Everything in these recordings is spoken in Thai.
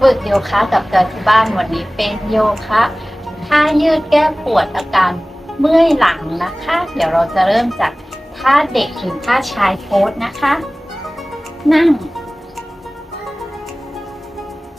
ฝึกโยคะกับเการที่บ้านวันนี้เป็นโยคะท่ายืดแก้ปวดอาการเมื่อยหลังนะคะ เดี๋ยวเราจะเริ่มจากท่าเด็กหรือท่าชายโพสนะคะ นั่ง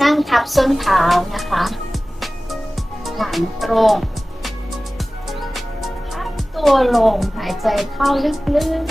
นั่งทับส้นเท้านะคะ หลังตรงพับตัวลงหายใจเข้าลึก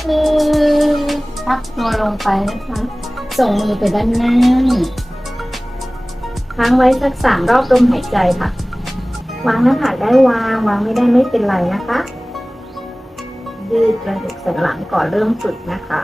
ๆพับตัวลงไปนะคะ ส่งมือไปด้านหน้า ค้างไว้สักสามรอบลมหายใจค่ะ วางหน้าผากได้วาง วางไม่ได้ไม่เป็นไรนะคะ ยืดกระดูกสันหลังก่อนเริ่มฝึกนะคะ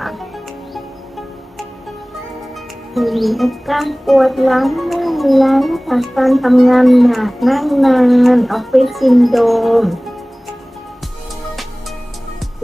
มีอาการปวดหลังนั่งหลังจากการทำงานหนักนั่งนานออฟฟิศซินโดม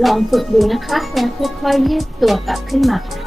ลองฝึกดูนะคะแล้วค่อยๆยืดตัวกลับขึ้นมาค่ะ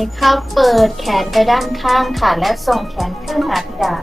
เจเข้าเปิดแขนไปด้านข้างค่ะ แล้วส่งแขนขึ้นหาเพดาน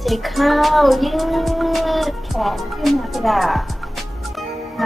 เจเข้ายืดแขนขึ้นหาเพดา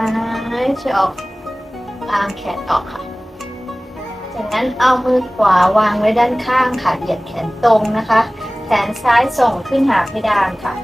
นหายใจออกวางแขนออกค่ะ จากนั้นเอามือขวาวางไว้ด้านข้างค่ะ เหยียดแขนตรงนะคะ แขนซ้ายส่งขึ้นหาเพดานค่ะ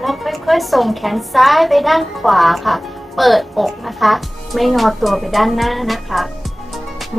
แล้วค่อยๆส่งแขนซ้ายไปด้านขวาค่ะ เปิดอกนะคะ ไม่งอตัวไปด้านหน้านะคะ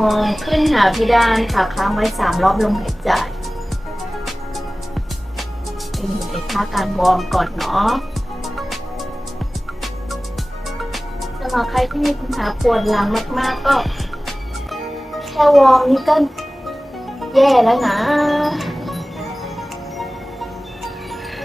มองขึ้นหาเพดานค่ะค้างไว้สามรอบลมหายใจ เป็นอยู่ในท่าการวอร์มก่อนเนาะสำหรับใครที่มีปัญหาปวดหลังมาก ๆ ก็แค่วอร์มนี่ก็แย่แล้วนะ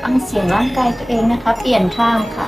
ฟังเสียงร่างกายตัวเองนะคะ เปลี่ยนข้างค่ะ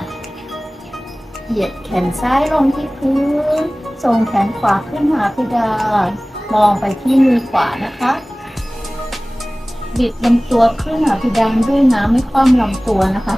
เหยียดแขนซ้ายลงที่พื้น ส่งแขนขวาขึ้นหาเพดานมองไปที่มือขวานะคะบิดลำตัวขึ้นหาเพดานด้วยนะไม่คว่ำลำตัวนะคะ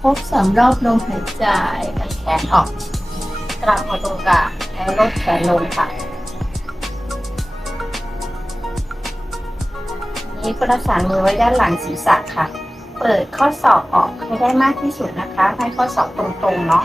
ครบสามรอบลมหายใจแขนออกกลับมาตรงกลางแล้วลดแขนลงค่ะนี้ประสานมือไว้ด้านหลังศีรษะค่ะ เปิดข้อศอกออกให้ได้มากที่สุดนะคะ ให้ข้อศอกตรงๆเนาะ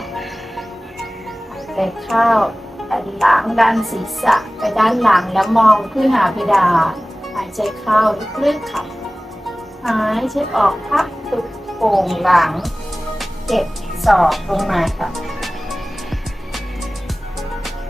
หายใจเข้า ดันหลังดันศีรษะไปด้านหลังแล้วมองขึ้นหาเพดานหายใจเข้าลึกๆค่ะหายใจออกพักตุกโป่งหลังเก็บศอกลงมาค่ะ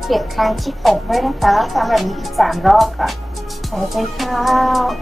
เก็บคางชิดอกไว้นะคะทำแบบนี้อีกสามรอบค่ะหายใจเข้า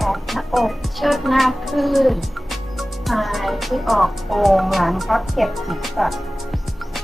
ออกหน้าอกเชิดหน้าขึ้นหายใจออกโป่งหลังพับเก็บศีรษะ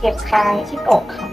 เก็บคางที่อกค่ะ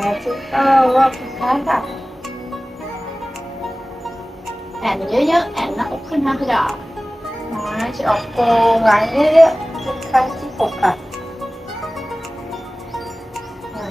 ายใจเข้ารอบสุดท้าค่ะแอนเยอะๆแอนหน้าอกขึ้นหน้ากระดาษหายใจออกโป่งหลังเยอะๆเก็บคางที่อกค่ะ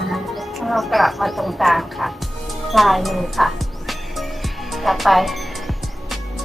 หายใจเข้ากลับมาตรงกลางค่ะลายมือค่ะ กลับไป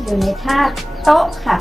อยู่ในท่าโต๊ะค่ะ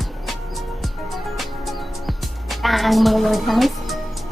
กางมือทั้ง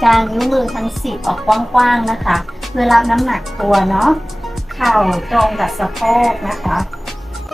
กางนิ้วมือทั้งสิบออกกว้างๆนะคะ พื่อรับน้ำหนักตัวเนาะเข่าตรงกับสะโพกนะคะ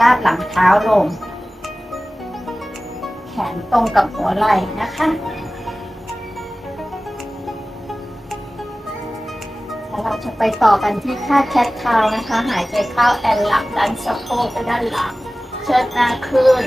ลาดหลังเท้าลง แขนตรงกับหัวไหล่นะคะแล้วเราจะไปต่อกันที่ท่าแคทคาวนะคะ หายใจเข้าแอนหลังดันสะโพกไปด้านหลัง เชิดหน้าขึ้น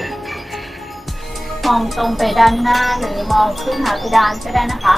มองตรงไปด้านหน้าหรือมองขึ้นหาเพดานก็ได้นะคะ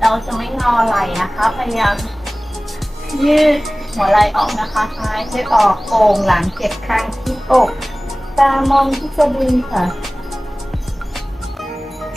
เราจะไม่งอไหล่นะคะพยายามยืดหัวไหล่ออกนะคะหายใจออกโก่งหลังเก็บข้างที่อกตามองที่สะดือค่ะ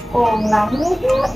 โก่งหลังเยอะ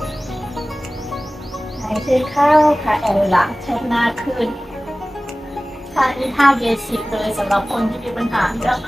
ๆหายใจเข้าค่ะแอนหลังเชิดหน้าขึ้นท่านี้ท่าเบสิกเลยสำหรับคนที่มีปัญหาเรื่อง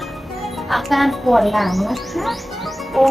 อาการปวดหลังนะคะโอ้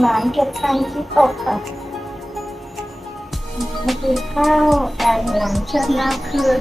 หลังเก็บตังที่ตกค่ะ ให้ดูเข้าแอนหลังเชิดหน้าขึ้น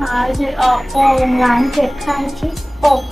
หายใจออกโองหลังเก็บข้างที่ตก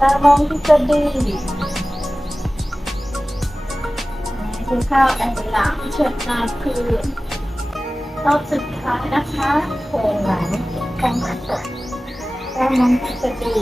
ตามองที่กระดือเข้าแอนหลังเชิดหน้าขึ้นรอบสุดท้ายนะคะโผงหลังกองกระจกแก้มน้องจะดู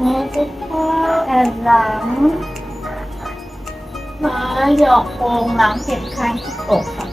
แล้วจเข้าแอนหลัง มาหอกโป่งหลังเก็บคางที่อกค่ะ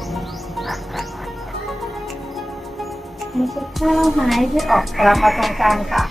ไม่ใช่เข้าวหายที่ออกกลับมาตรงกลางค่ะ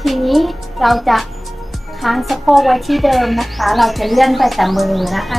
ทีนี้เราจะค้างสะโพกไว้ที่เดิมนะคะ เราจะเลื่อนไปแต่มือนะคะ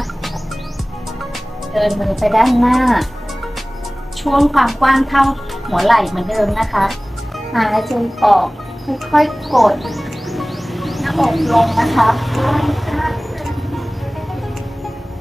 เดินมือไปด้านหน้า ช่วงความกว้างเท่าหัวไหล่เหมือนเดิมนะคะหายใจออกค่อยๆกด น้าอกลงนะคะ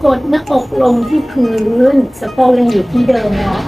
กดหน้าอกลงที่พื้นสะโพกยังอยู่ที่เดิมเนาะ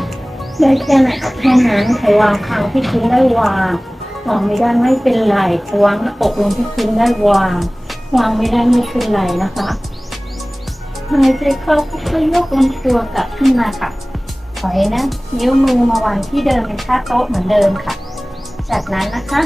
ได้แค่ไหนก็แค่นั้นใครวางคางที่พื้นได้วางวางไม่ได้ไม่เป็นไรวางหน้าอกลงที่พื้นได้วาง วางไม่ได้ไม่เป็นไรนะคะหายใจเข้าค่อยยกลำตัวกลับขึ้นมาค่ะถอยนะนิ้วมือมาวางที่เดิมเป็นท่าโต๊ะเหมือนเดิมค่ะ จากนั้นนะคะ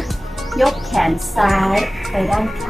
ยกแขนซ้ายไปด้านข้าง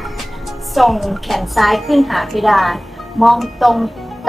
ส่งแขนซ้ายขึ้นหาเพดาน มองตรง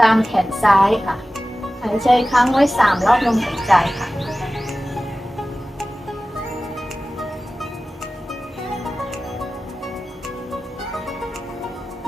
ตามแขนซ้ายค่ะ หายใจค้างไว้สามรอบลมหายใจค่ะ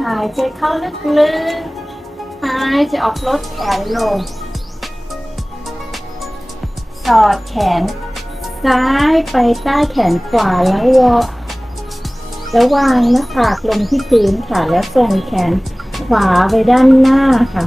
หายใจเข้าลึกๆ หายใจออกลดแขนลง สอดแขนซ้ายไปใต้แขนขวาแล้ววอ แล้ววางหน้าผากลงที่พื้นค่ะ แล้วส่งแขนขวาไปด้านหน้าค่ะ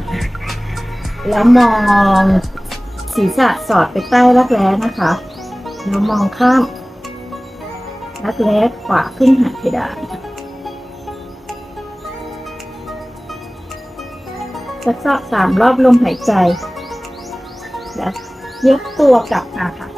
แล้วมองศีรษะสอดไปใต้รักแร้นะคะ แล้วมองข้ามรักแร้ขวาขึ้นหาเพดานสักสักสามรอบลมหายใจ แล้วยกตัวกลับมาค่ะ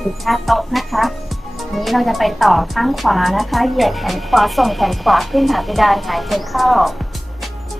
ดูท่าโต๊ะนะคะ นี้เราจะไปต่อข้างขวานะคะ เหยียดแขนขวาส่งแขนขวาขึ้นหาเพดานหายใจเข้า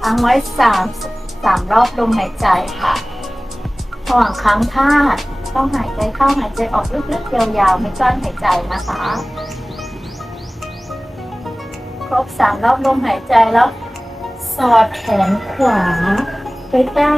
ค้างไว้สามสามรอบลมหายใจค่ะระหว่างค้างท่าต้องหายใจเข้าหายใจออกลึกๆยาวๆไม่กลั้นหายใจนะคะ ครบสามรอบลมหายใจแล้ว สอดแขนขวา ไปใต้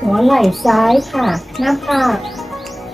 หัวไหล่ซ้ายค่ะ หน้าผาก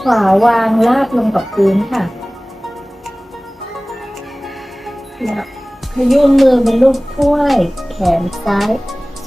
ขวาวางลาบลงกับพื้นค่ะ แล้วขยุ่มมือเป็นลูกถ้วย แขนซ้าย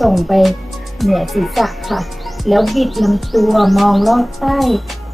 ส่งไปเหนือศีรษะค่ะ แล้วบิดลำตัวมองลอดใต้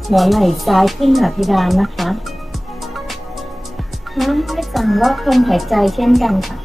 หัวไหล่ซ้ายขึ้นหาเพดานนะคะน้ำให้สั่งรอบลมหายใจเช่นกันค่ะ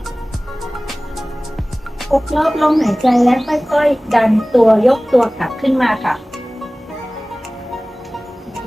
ครบรอบลมหายใจและค่อยๆ ดันตัวยกตัวกลับขึ้นมาค่ะ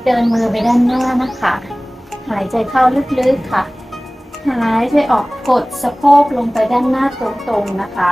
เดินมือไปด้านหน้านะคะ หายใจเข้าลึกๆค่ะ หายใจออกกดสะโพกลงไปด้านหน้าตรงๆนะคะ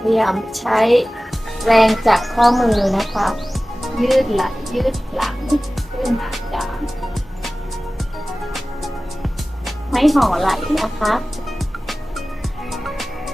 พยายามใช้แรงจากข้อมือนะคะ ยืดไหล่ยืดหลังขึ้นหาดานไม่ห่อไหล่นะคะ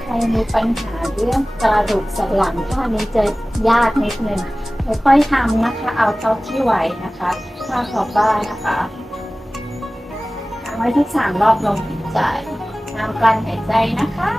ใครมีปัญหาเรื่องกระดูกสันหลังท่านี้จะยากนิดนึงค่อยๆทำนะคะ เอาเท่าที่ไหวนะคะ ถ้าขอบบ้านนะคะ ไว้ที่สามรอบลมหายใจน้ำกลั้นหายใจนะคะ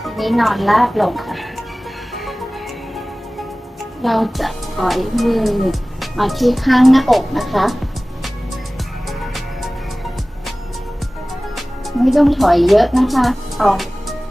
ทีนี้นอนลาบลงค่ะ เราจะถอยมือมาที่ข้างหน้าอกนะคะไม่ต้องถอยเยอะนะคะเอา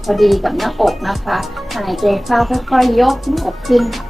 พอดีกับหน้าอกนะคะหายใจเข้าค่อยๆยกหน้าอกขึ้นค่ะ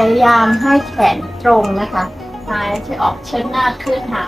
พยายามให้แขนตรงนะคะหายใจออกเชิดหน้าขึ้นหา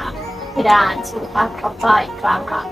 เพดานสูพักเข้าไปอีกครั้งค่ะ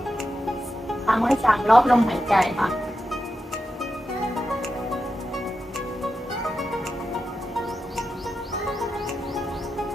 ค้างไว้สามรอบลมหายใจค่ะ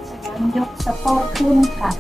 จากนั้นยกสะโพกขึ้นค่ะ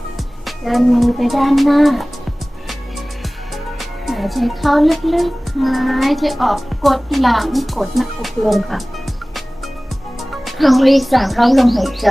เดินมือไปด้านหน้า หายใจเข้าลึกๆ หายใจออกกดหลังกดหน้าอกลงค่ะ ครั้งที่สามเข้าลมหายใจ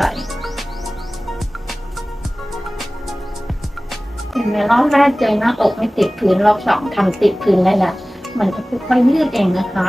เห็นไหมรอบแรกเจอหน้าอกไม่ติดพื้นรอบสองทำติดพื้นได้ละมันจะค่อยๆยืดเองนะคะ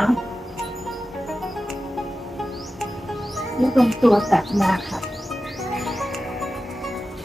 ยืดลงตัวกลับมาค่ะ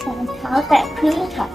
รองเท้าแตะพื้นค่ะ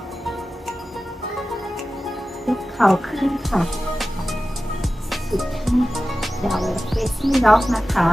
ยกเข่าขึ้นค่ะสุดที่เดาเฟซี่ล็อกนะคะ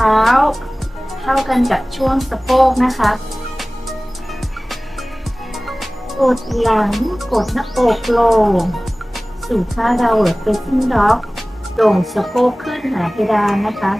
ท้า เท่ากันกับช่วงสะโพกนะคะ กดหลังกดหน้าอกลง สู่ท่าดาวเฟซซิ่งด็อกโด่งสะโพกขึ้นหาเพดานนะคะ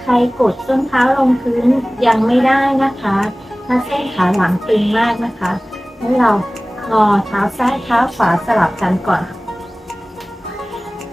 ใครกดส้นเท้าลงพื้นยังไม่ได้นะคะ ถ้าเส้นขาหลังตึงมากนะคะให้เรางอเท้าซ้ายเท้าขวาสลับกันก่อน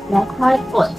แล้วค่อยกด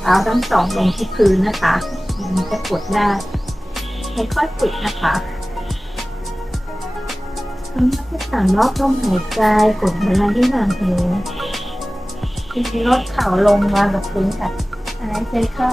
เท้าทั้งสองลงที่พื้นนะคะมันจะกดได้ค่อยๆฝึกนะคะทำให้สามรอบลมหายใจกดเวลาที่ห่างหูทีนี้ลดเข่าลงมากับพื้นค่ะหายใจเข้า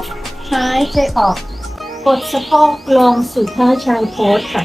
หายใจออก กดสะโพกลงสู่ท่าชายโพสค่ะ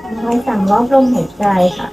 ทำให้สามรอบลมหายใจค่ะ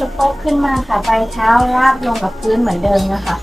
สะโพกขึ้นมาค่ะ ใบเท้าราบลงกับพื้นเหมือนเดิมนะคะ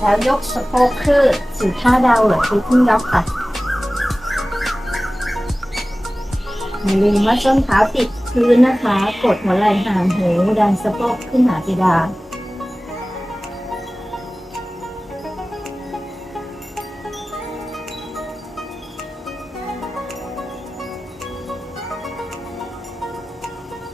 แล้วยกสะโพกขึ้นสู่ท่าดาวหรือฟิตติ้งด็อกค่ะอย่าลืมว่าส้นเท้าติดพื้นนะคะ กดหัวไหล่ห่างหูดันสะโพกขึ้นหาเพดาน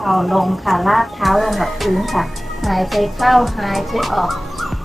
เข่าลงค่ะลากเท้าลงกับพื้นค่ะ หายใจเข้าหายใจออก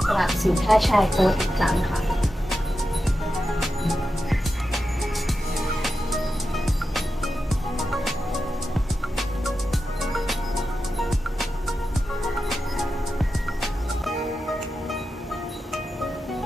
สลับสู่ท่าชายโพสอีกครั้งค่ะ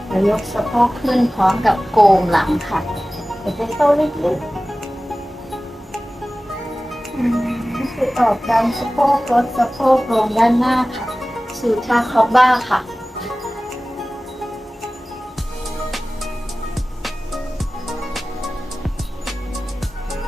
แล้วยกสะโพกขึ้นพร้อมกับโกงหลังค่ะเดี๋ยวจะโต้ลึกๆ คืออกดันสะโพกลดสะโพกลงด้านหน้าค่ะ สู่ท่าคอบบ้าค่ะ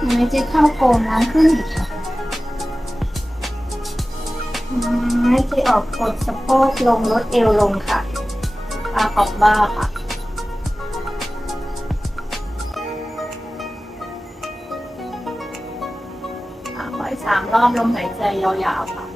หายใจเข้าโกงน้ำขึ้นอีกค่ะหายใจออกกดสะโพกลงลดเอวลงค่ะทาคอบบ้าค่ะ อมลมหายใจยาวๆค่ะ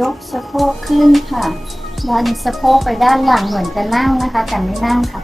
ยกสะโพกขึ้นค่ะดันสะโพกไปด้านหลังเหมือนจะนั่งนะคะ แต่ไม่นั่งค่ะ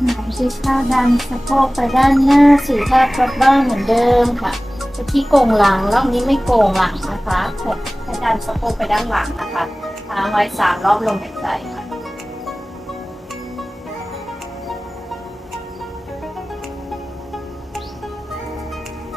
หายใจเข้าดันสะโพกไปด้านหน้าสู่ท่ากลับบ้านเหมือนเดิมค่ะเมื่อกี้โกงหลังรอบนี้ไม่โกงหลังนะคะก ดันสะโพกไปด้านหลังนะคะค้างไว้สามรอบลมหายใจค่ะ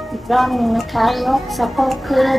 อีกรอบหนึงนะคะยกสะโพกขึ้น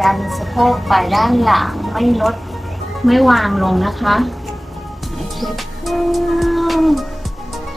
ดันสะโพกไปด้านหลังไม่ลดไม่วางลงนะคะหายใจเข้า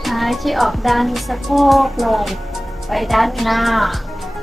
หายใจออกดันสะโพกลงไปด้านหน้า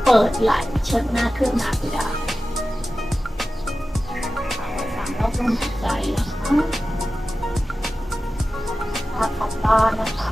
เปิดไหล่เชิดหน้าขึ้นหาเพดา นสามรอบลมหายใจนะคะภาขับบ้านนะคะ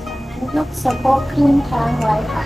จากนั้นยกสะโพกขึ้นค้างไว้ค่ะ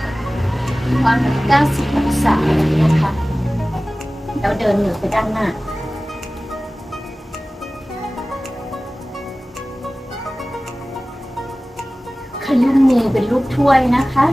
วามหนึ่งเก้าสิบองศานะคะแล้วเดินเหนือไปด้านหน้าขยุ่มมือเป็นรูปถ้วยนะคะ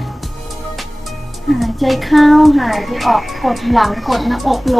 หายใจเข้าหายใจออกกดหลังกดหน้าอกโล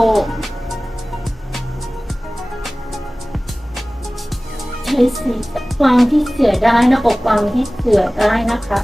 ใช้สีวางที่เสือได้หน้าอกวางที่เสือได้นะคะ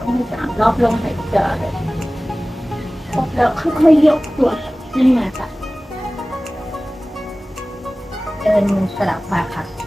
ต้องสามรอบลมหายใจแล้วค่อยๆยกตัวขึ้นมาค่ะ เดินมือสลับมาค่ะ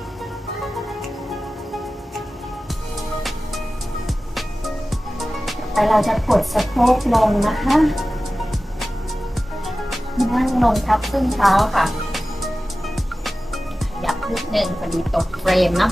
ไปเราจะกดสะโพกลงนะคะนั่งลงทับส้นเท้าค่ะ ยับนิดนึงพอดีตกเฟรมเนาะ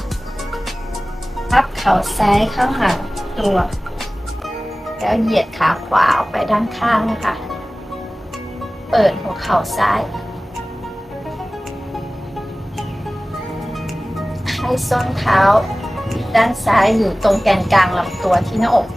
พับเข่าซ้ายเข้าหาตัว แล้วเหยียดขาขวาออกไปด้านข้างนะคะ เปิดหัวเข่าซ้าย ให้ส้นเท้า ด้านซ้ายอยู่ตรงแกนกลางลำตัวที่หน้าอก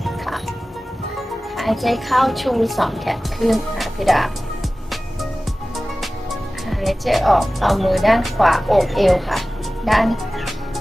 หายใจเข้าชูสองแขนขึ้นหาเพดาหายใจออกเอามือด้านขวาโอบเอวค่ะ ด้าน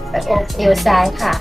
ไปโอบเอวซ้ายค่ะ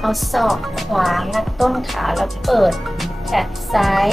เอาศอกขวางัดต้นขาแล้วเปิดแขนซ้าย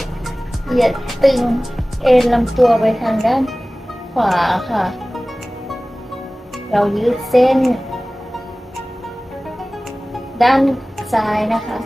เหยียดตึงเอ็นลำตัวไปทางด้านขวาค่ะ เรายืดเส้น ด้านซ้ายนะคะ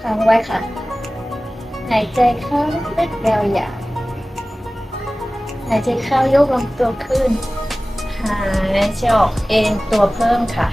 ค้างไว้ค่ะ หายใจเข้าลึกๆยาวๆหายใจเข้ายกลำตัวขึ้น หายใจออกเอ็นตัวเพิ่มค่ะ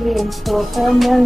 เรียนตัวเพิ่มเมื่อ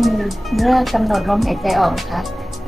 เมื่อกำหนดลมหายใจออกค่ะ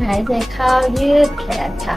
หายใจเข้ายืดแขนค่ะ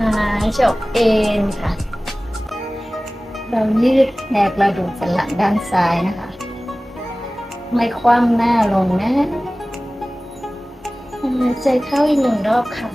หายใจออกเอ็นค่ะ เรายืดแนกระดูกสันหลังด้านซ้ายนะคะ ไม่คว่ำหน้าลงนะหายใจเข้าอีกหนึ่งรอบค่ะ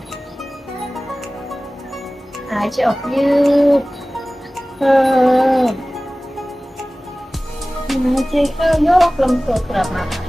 หายใจออกยืดเพิ่มหายใจเข้าโยกลำตัวกลับมาค่ะ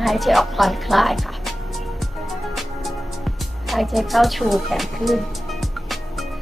หายใจออกผ่อนคลายค่ะ หายใจเข้าชูแขนขึ้น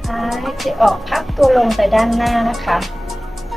หายใจออกพับตัวลงไปด้านหน้านะคะ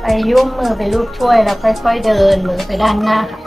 ไปยุ่มมือไปลูบถ้วยแล้วค่อย ๆ เดินมือไปด้านหน้าค่ะ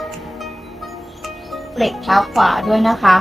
เปล็กเท้าขวาด้วยนะคะ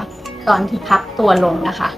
ตอนที่พับตัวลงนะคะ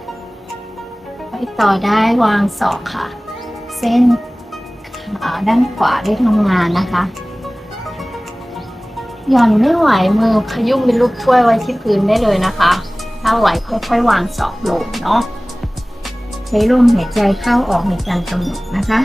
ไปต่อได้วางศอกค่ะ เส้นขาด้านขวาได้ทำงานนะคะหย่อนไม่ไหวมือขยุ่มเป็นลูกถ้วยไว้ที่พื้นได้เลยนะคะ ถ้าไหวค่อยๆวางศอกลงเนาะใช้ลมหายใจเข้าออกในการกำหนดนะคะ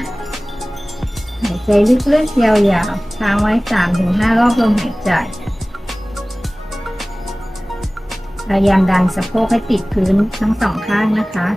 ใจลึกๆยาวๆค้างไว้สามถึงห้ารอบลมหายใจพยายามดันสะโพกให้ติดพื้นทั้งสองข้างนะคะ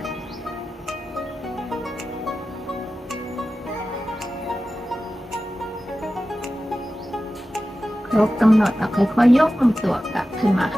ครบกำหนดเราค่อยๆยกลำตัวกลับขึ้นมา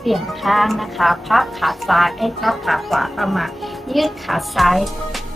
เปลี่ยนข้างนะคะพับขาซ้ายให้พับขาขวาเข้ามา ยืดขาซ้าย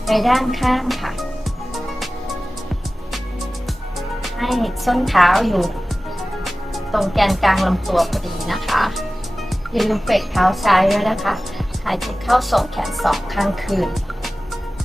ไปด้านข้างค่ะ ให้ส้นเท้าอยู่ ตรงแกนกลางลำตัวพอดีนะคะอย่าลืมเฟกเท้าซ้ายด้วยนะคะ หายใจเข้าส่งแขนสองข้างคืน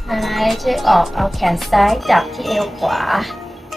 หายใจออกเอาแขนซ้ายจับที่เอวขวา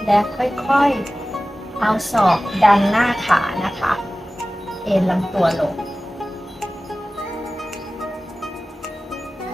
และค่อยๆ เอาศอกดันหน้าขานะคะ เอ็นลำตัวลง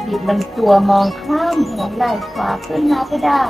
บิดลำตัวมองข้ามหัวไหล่ขวาขึ้นมาก็ได้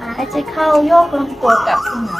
หายใจเข้าโยกลำตัวกลับขึ้นมา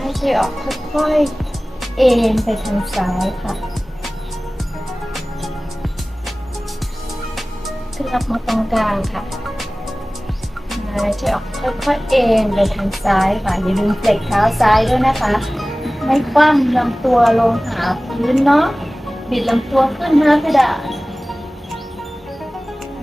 หายใจออกค่อยๆ เอ็นไปทางซ้ายค่ะกลับมาตรงกลางค่ะหายใจออกค่อยๆ เอ็นไปทางซ้ายค่ะอย่าลืมเปลกเท้าซ้ายด้วยนะคะ ไม่คว่ำลำตัวลงหาพื้นเนาะ บิดลำตัวขึ้นน้าเพดาน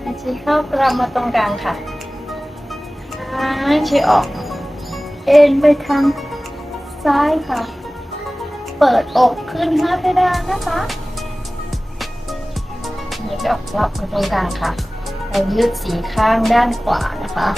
หายใจเข้ากลับมาตรงกลางค่ะ หายใจออก เอ็นไปทางซ้ายค่ะ เปิดอกขึ้นหน้าเพดานนะคะหายใจออกกลับตรงกลางค่ะ เรายืดสีข้างด้านขวานะคะ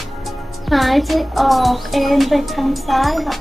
หายใจออกเอ็นไปทางซ้ายค่ะ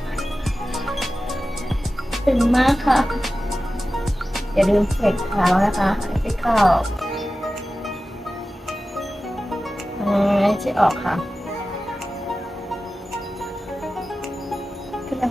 ถึงมากค่ะ อย่าลืมเฟกเท้านะคะ หายใจเข้าหายใจออกค่ะ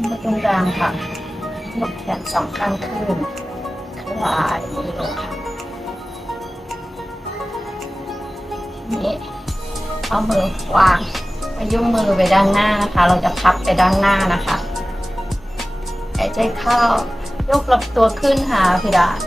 มาตรงกลางค่ะยกแขนสองข้างขึ้นคลายมือลงค่ะนี้เอามือวางไปยุ่งมือไปด้านหน้านะคะ เราจะพับไปด้านหน้านะคะหายใจเข้ายกลำตัวขึ้นหาเพดาน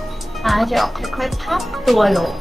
หายใจออกค่อยๆพับตัวลง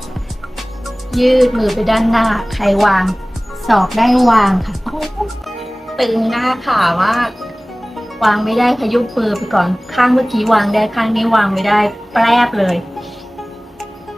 ยืดมือไปด้านหน้า ใครวาง ศอกได้วางค่ะตึงหน้าขามาก วางไม่ได้ขยุบมือไปก่อนข้างเมื่อกี้วางได้ข้างนี้วางไม่ได้ แปรบเลย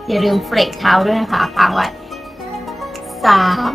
อย่าลืมเฟลกเท้าด้วยนะคะค้างไว้สาม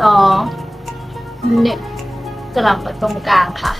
สองหนึ่งกลับมาตรงกลางค่ะ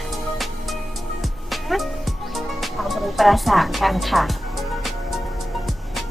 เอามือประสานกันค่ะ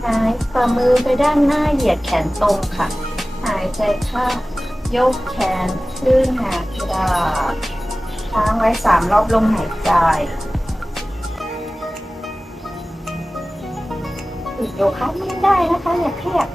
หายฝ่ามือไปด้านหน้าเหยียดแขนตรงค่ะ หายใจเข้ายกแขนขึ้นหากระดา ค้างไว้สามรอบลมหายใจอีกโยคะไม่ได้นะคะอย่าเครียด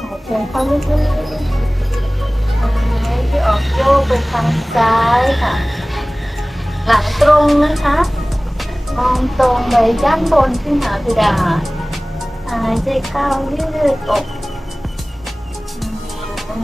หายใจเข้าลึกๆหายใจออกโยกไปทางซ้ายค่ะ หลังตรงนะคะ มองตรงไปด้านบนขึ้นหาเพดานหายใจเข้ายืดอก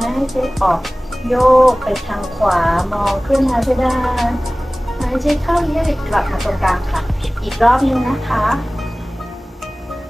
หายใจออกโยกไปทางขวามองขึ้นหาเพดานหายใจเข้ายืดกลับมาตรงกลางค่ะ อีกรอบหนึงนะคะ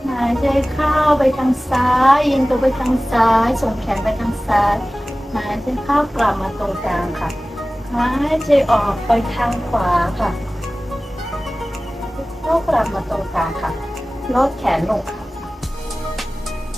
หายใจเข้าไปทางซ้ายยิงตัวไปทางซ้ายส่งแขนไปทางซ้ายหายใจเข้ากลับมาตรงกลางค่ะหายใจออกไปทางขวาค่ะโยกกลับมาตรงกลางค่ะลดแขนลงค่ะ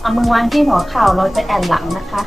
เอามือวางที่หัวเข่าเราจะแอนหลังนะคะ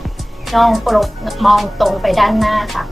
มองตรงมองตรงไปด้านหน้าค่ะ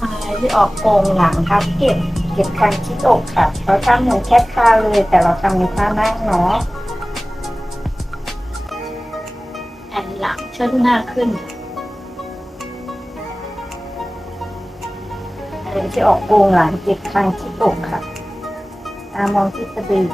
หายใจออกโกงหลังครับ เก็บเก็บคางชิดอกค่ะ เราทำเหมือนแคทคาเลย แต่เราทำในท่านั่งเนาะแอนหลังเชิดหน้าขึ้นหายใจออกโกงหลังเก็บคางชิดอกค่ะตามองที่สะดือ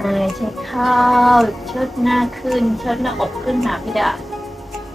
หายใจ เข้าเชิดหน้าขึ้น เชิดหน้าอกขึ้นหาพิดา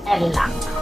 แอนหลังค่ะ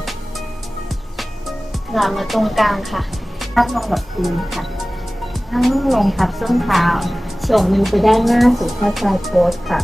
กลับมาตรงกลางค่ะนั่งลงแบบพื้นค่ะ นั่งลงทับส้นเท้าส่งมือไปด้านหน้าสู่ท่าชายโพสค่ะ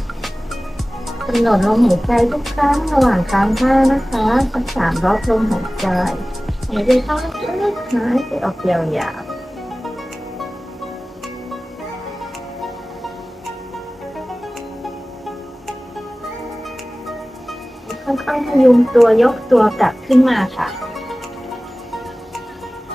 กำหนดลมหายใจทุกครั้งระหว่างครั้งท่านะคะสักสามรอบลมหายใจหายใจเข้าลึกๆหายใจออกยาวๆ ค่อยๆพยุงตัวยกตัวกลับขึ้นมาค่ะ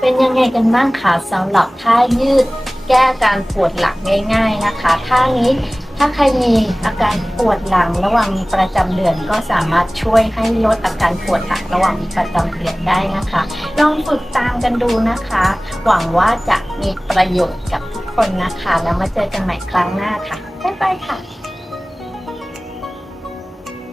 เป็นยังไงกันบ้างคะสำหรับท่ายืดแก้อาการปวดหลังง่าย ๆนะคะท่านี้ถ้าใครมีอาการปวดหลังระหว่างมีประจำเดือนก็สามารถช่วยให้ลดอาการปวดหลังระหว่างมีประจำเดือนได้นะคะ ลองฝึกตามกันดูนะคะ หวังว่าจะมีประโยชน์กับทุกคนนะคะ แล้วมาเจอกันใหม่ครั้งหน้าค่ะบ๊ายบายค่ะ